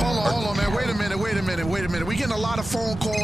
Hold on, hold on, man. Wait a minute, wait a minute, wait a minute. We getting a lot of phone calls.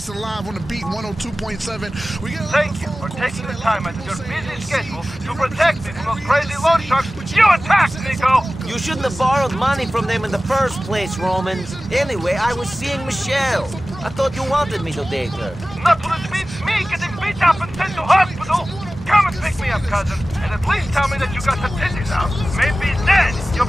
Mixing live on the beat 102.7. We get a lot Thank you for taking the today. time out of your busy schedule to protect me from those crazy loan sharks you attacked, Nico! You shouldn't have borrowed money from them in the first place, Roman. Anyway, I was seeing Michelle. I thought you wanted me to date her. Not when it means me getting beat up and sent to hospital! Come and pick me up, cousin, and at least tell me that you got the titties out. Maybe then your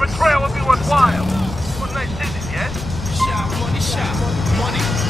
betrayal will be worthwhile. What nice titties, yes? Shot, money, shot, money,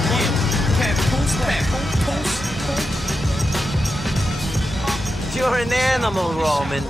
You're an animal, Roman.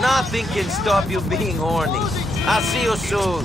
Nothing can stop you being horny. I'll see you soon.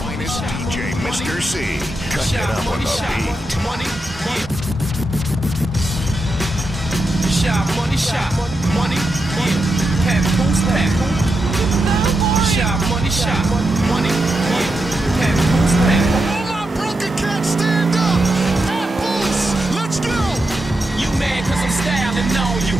Minus DJ Mr. C. Cut it up on the beat. money. Shot, money, shot, money, yeah. Pat, poof, pat. Shot, money, shot, money, yeah. Pat, poof, pat. All cause I'm styling on you.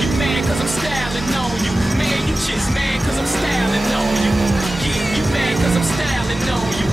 You mad cause I'm styling on you. Man, you just mad cause I'm styling on you. Yeah, you mad cause I'm styling on you.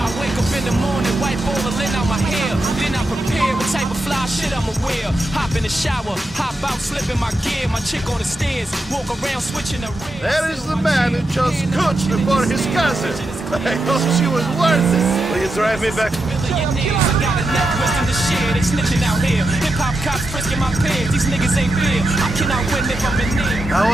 I wake up in the morning, wipe all the lint out my hair. Then I prepare what type of fly shit I'ma wear. Hop in the shower, hop out, slip in my gear. My chick on the stairs, walk around switching the rear. There is the man who chose Kutch before his cousin. I hope she was worth it. Please drive me back? Millionaires, I got enough wisdom to share. They snitching out here. Hip hop cops frisking my pants. These niggas ain't fair. I cannot win if I'm in there. How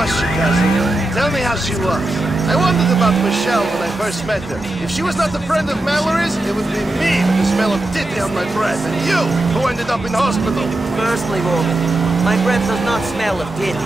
was she, cousin? Tell me how she was. I wondered about Michelle when I first met her. If she was not a friend of Mallory's, it would be me with the smell of titty on my breath, and you who ended up in hospital. Firstly, Roman, my breath does not smell of titty.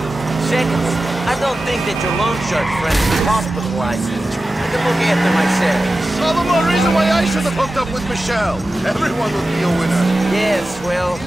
Secondly, I don't think that your loan shark friend is hospitalized. I can look after myself. All the more reason why I should have hooked up with Michelle. Everyone would be a winner. Yes, well,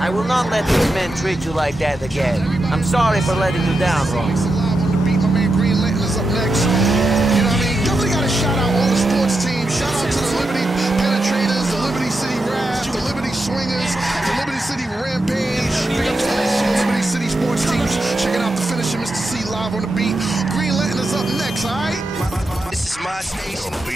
I will not let these men treat you like that again. I'm sorry for letting you down, Roman.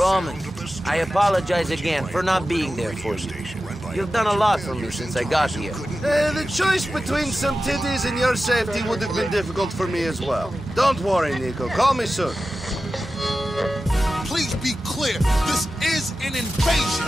Roman, sound of the I apologize again for not being there for you. You've done a lot for me since I got here. Uh, the choice between some titties and your safety would have been difficult for me as well. Don't worry, Nico. Call me soon. Please be clear. This is an invasion.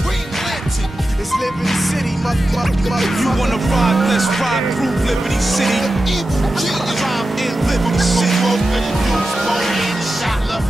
Green Lantern is living city. Mother, mother, mother. You wanna ride, let's ride through Liberty City. Evil genius. Drive in Liberty City.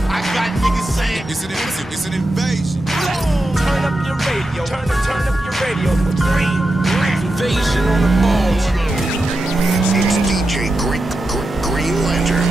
I got niggas saying It's an, it's an, it's an invasion. Turn up your radio. Turn up, turn up your radio. Green Invasion on the balls. It's DJ Green, Green Lantern.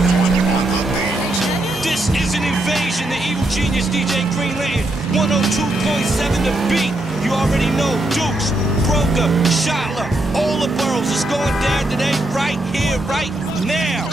On the beat. This is an invasion. The evil genius DJ Green Lantern. 102.7 the beat. You already know Dukes, Broker, Shotler, all the boroughs is going down today, right here, right now.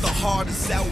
The hardest out.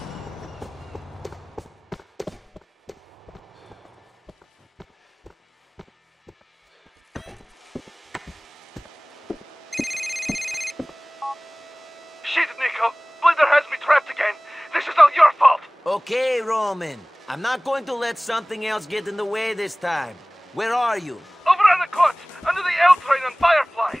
Shit, Nico! Bledar has me trapped again! This is all your fault! Okay, Roman. I'm not going to let something else get in the way this time. Where are you? Over on the court, under the L train on Firefly!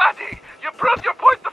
Buddy! You proved your point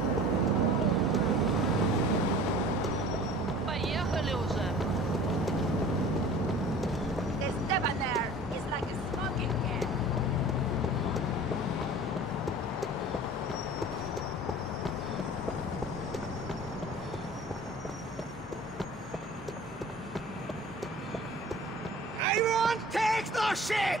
shits!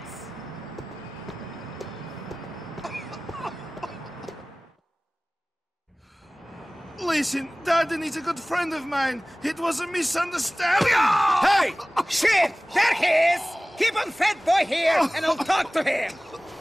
Listen, Dardan is a good friend of mine. It was a misunderstanding. Hey! Shit! There he is! Keep on fat boy here, and I'll talk to him!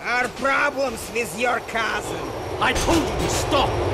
Our problems with your cousin. I told you to stop!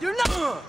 You're not.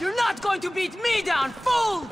You're not going to beat me down, fool!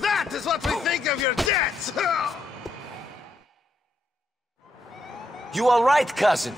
That is what we think of your debts. You all right, cousin?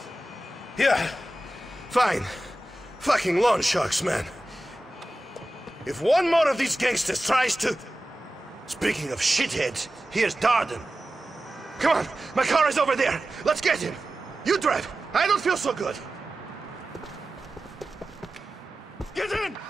yeah, fine. Fucking loan sharks, man. If one more of these gangsters tries to... Speaking of shitheads, here's Dardan. Come on, my car is over there. Let's get him. You drive. I don't feel so good. Get in!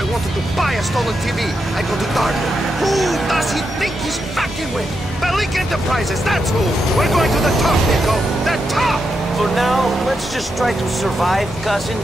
I wanted to buy a stolen TV, I go to Dardan. Who does he think he's fucking with? Bellic Enterprises, that's who. We're going to the top, Nico. The top! For now, let's just try to survive, cousin.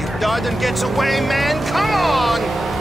If Dardan gets away, man, come on!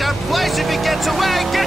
Our place if he gets away! Get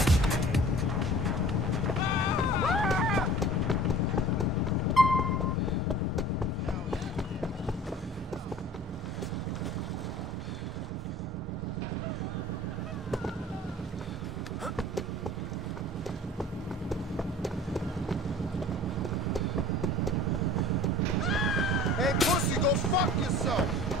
go fuck yourself!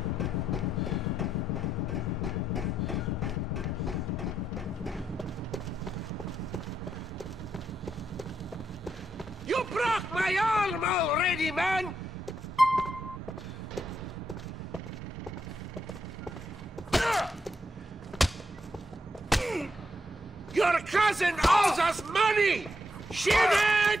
Your cousin owes us money! Shithead!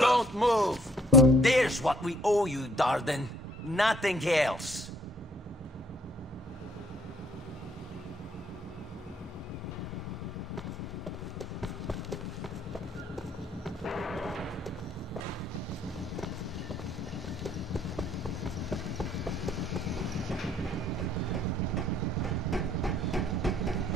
Don't move. There's what we owe you, Dardan. Nothing else.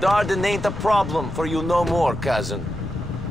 Dardan ain't a problem for you no more, cousin.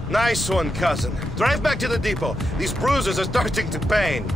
Nice one, cousin. Drive back to the depot. These bruises are starting to pain.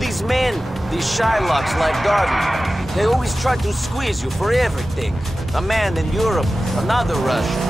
These men, these Shylocks like Dardan, they always try to squeeze you for everything. A man in Europe, another Russian.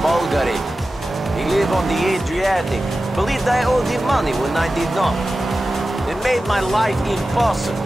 Bulgarin. He live on the Adriatic. Believed I owed him money when I did not. It made my life impossible.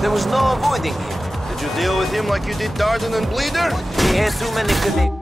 There was no avoiding him. Did you deal with him like you did Dardan and Bledar? He had too many connections.